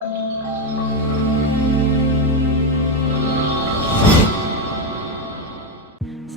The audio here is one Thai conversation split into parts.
Música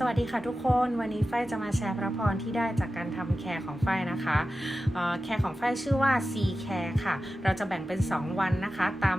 สวัสดีค่ะทุกคนวันนี้ฝ้ายจะมาแชร์พระพรที่ได้จากการทำแคร์ของฝ้ายนะคะแคร์ของฝ้ายชื่อว่า C Care ค่ะ เราจะแบ่งเป็น 2 วันนะคะ ตาม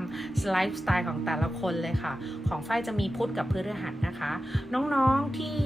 ไลฟ์สไตล์ของแต่ละคนเลยค่ะ ของฝ้ายจะมีพุธกับพฤหัสนะคะ น้องๆที่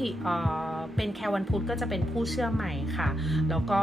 เป็นแคร์วันพุธก็จะเป็นผู้เชื่อใหม่ค่ะ แล้วก็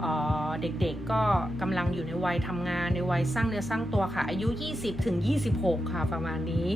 เอ่อเด็กๆก็กำลังอยู่ในวัยทำงานในวัยสร้างเนื้อสร้างตัวค่ะ อายุ 20ถึง26 ค่ะประมาณนี้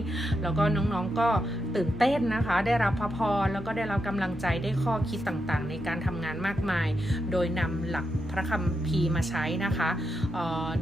แล้วก็น้องๆก็ตื่นเต้นนะคะ ได้รับพระพรแล้วก็ได้รับกำลังใจได้ข้อคิดต่างๆ ในการทำงานมากมาย โดยนำหลักพระคัมภีร์มาใช้นะคะ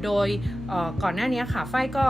โดยก่อนหน้านี้ค่ะฝ้ายก็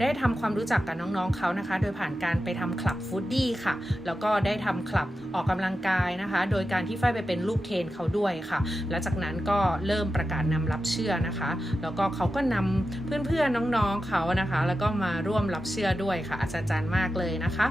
ได้ทำความรู้จักกับน้องๆเขานะคะ โดยผ่านการไปทำคลับฟูดดี้ค่ะ แล้วก็ได้ทำคลับออกกำลังกายนะคะ โดยการที่ฝ้ายไปเป็นลูกเทนเขาด้วยค่ะ และจากนั้นก็เริ่มประกาศนำรับเชื่อนะคะ แล้วก็เขาก็นำเพื่อนๆน้องๆเขานะคะ แล้วก็มาร่วมรับเชื่อด้วยค่ะอาจารย์มากเลยนะคะ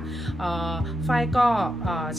ฝ้ายก็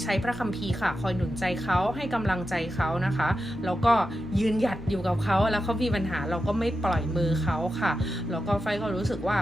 ใช้พระคัมภีร์ค่ะ คอยหนุนใจเขาให้กำลังใจเขานะคะ แล้วก็ยืนหยัดอยู่กับเขาแล้วเขามีปัญหาเราก็ไม่ปล่อยมือเขาค่ะ แล้วก็ฝ้ายก็รู้สึกว่า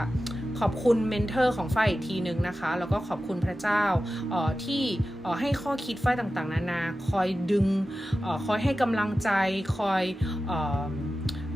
ขอบคุณเมนเทอร์ของฝ้ายอีกทีนึงนะคะ แล้วก็ขอบคุณพระเจ้าออที่ออให้ข้อคิดฝ้ายต่างๆ นานา คอยดึงออคอยให้กำลังใจ คอยออ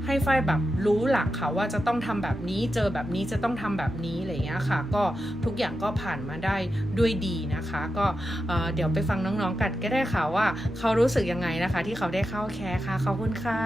ให้ฝ้ายแบบรู้หลักค่ะว่าจะต้องทำแบบนี้เจอแบบนี้จะต้องทำแบบนี้อะไรอย่างเงี้ยค่ะ ก็ทุกอย่างก็ผ่านมาได้ด้วยดีนะคะ ก็เอ่อเดี๋ยวไปฟังน้องๆกันก็ได้ค่ะว่าเขารู้สึกยังไงนะคะ ที่เขาได้เข้าแคร์ค่ะขอบคุณค่ะ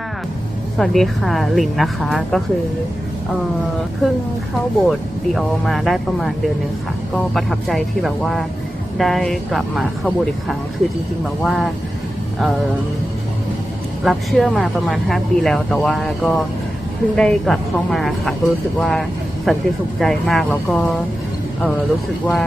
สวัสดีค่ะหลินนะคะก็คือเอ่อเพิ่งเข้าโบสถ์ดีออมาได้ประมาณเดือนหนึ่งค่ะ ก็ประทับใจที่แบบว่าได้กลับมาเข้าโบสถ์อีกครั้ง คือจริงๆแบบว่าเอ่อ รับเชื่อมาประมาณ 5 ปีแล้ว แต่ว่าก็เพิ่งได้กลับเข้ามาค่ะก็รู้สึกว่าสันติสุขใจมาก แล้วก็รู้สึกว่า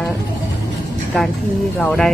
การที่เราได้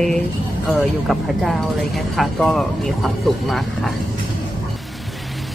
ออยู่กับพระเจ้าอะไรเงี้ยค่ะก็มีความสุขมากค่ะ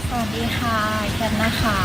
สวัสดีค่ะแคมนะคะ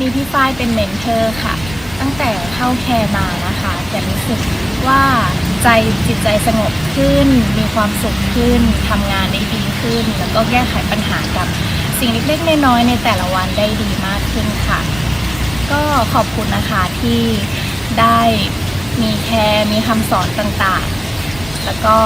มีพี่ฝ้ายเป็นเมนเทอร์ค่ะ ตั้งแต่เข้าแคร์มานะ แคมรู้สึกว่าใจจิตใจสงบขึ้น มีความสุขขึ้นทำงานได้ดีขึ้น แล้วก็แก้ไขปัญหากับสิ่งเล็กๆน้อยๆในแต่ละวันได้ดีมากขึ้นค่ะ ก็ขอบคุณนะคะที่ได้มีแคร์มีคำสอนต่างๆ แล้วก็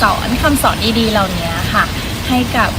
สอนคำสอนดีๆเหล่านี้ค่ะ ให้กับ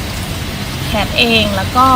แคทเองแล้วก็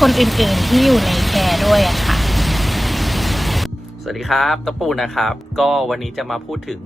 คนอื่นๆที่อยู่ในแคร์ด้วยอะค่ะ สวัสดีครับตะปูนะครับ ก็วันนี้จะมาพูดถึง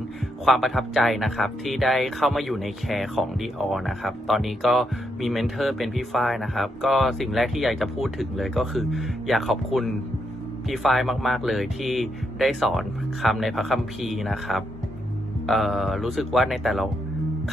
ความประทับใจนะครับ ที่ได้เข้ามาอยู่ในแคร์ของดีออนะครับ ตอนนี้ก็มีเมนเทอร์เป็นพี่ฝ้ายนะครับ ก็สิ่งแรกที่อยากจะพูดถึงเลยก็คือ อยากขอบคุณพี่ฝ้ายมาก ๆ เลยที่ได้สอนคำในพระคัมภีร์นะครับรู้สึกว่าในแต่ละ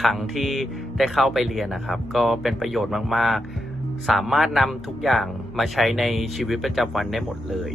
ครั้งที่ได้เข้าไปเรียนนะครับ ก็เป็นประโยชน์มาก ๆ สามารถนำทุกอย่างมาใช้ในชีวิตประจำวันได้หมดเลย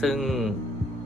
ซึ่ง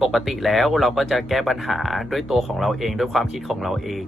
ปกติแล้วเราก็จะแก้ปัญหาด้วยตัวของเราเองด้วยความคิดของเราเอง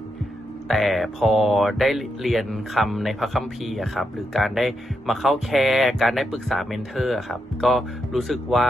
แต่พอได้เรียนคำในพระคัมภีร์ครับ หรือการได้มาเข้าแคร์การได้ปรึกษาเมนเทอร์ครับ ก็รู้สึกว่า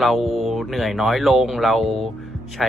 เราเหนื่อยน้อยลงเราใช้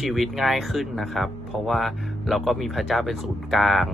ชีวิตง่ายขึ้นนะครับ เพราะว่าเราก็มีพระเจ้าเป็นศูนย์กลาง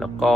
แล้วก็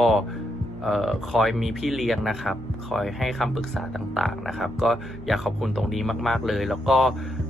คอยมีพี่เลี้ยงนะครับ คอยให้คำปรึกษาต่างๆนะครับ ก็อยากขอบคุณตรงนี้มากๆเลย แล้วก็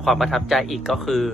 ความประทับใจอีกก็คือ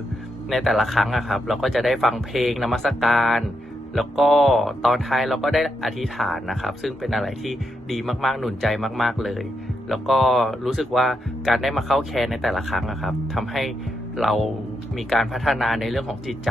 ในแต่ละครั้งอะครับ เราก็จะได้ฟังเพลงนมัสการ แล้วก็ตอนท้ายเราก็ได้อธิษฐานนะครับ ซึ่งเป็นอะไรที่ดีมากๆหนุนใจมาก ๆเลย แล้วก็รู้สึกว่าการได้มาเข้าแคร์ในแต่ละครั้งอะครับทำให้เรามีการพัฒนาในเรื่องของจิตใจ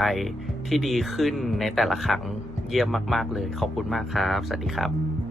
ที่ดีขึ้นในแต่ละครั้งเยี่ยมมาก ๆ เลย ขอบคุณมากครับ สวัสดีครับ